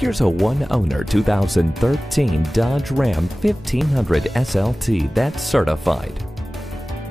Here's a one-owner 2013 Dodge Ram 1500 SLT that's certified.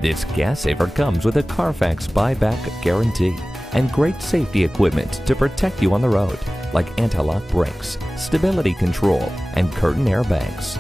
This gas saver comes with a Carfax buyback guarantee and great safety equipment to protect you on the road, like anti-lock brakes, stability control, and curtain airbags.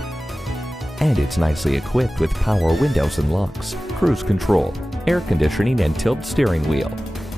And it's nicely equipped with power windows and locks, cruise control, air conditioning, and tilt steering wheel.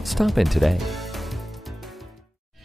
Stop in today.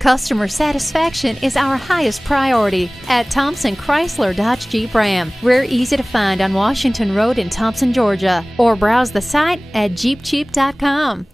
Customer satisfaction is our highest priority at Thomson Chrysler Dodge Jeep Ram. We're easy to find on Washington Road in Thomson, Georgia, or browse the site at jeepcheap.com.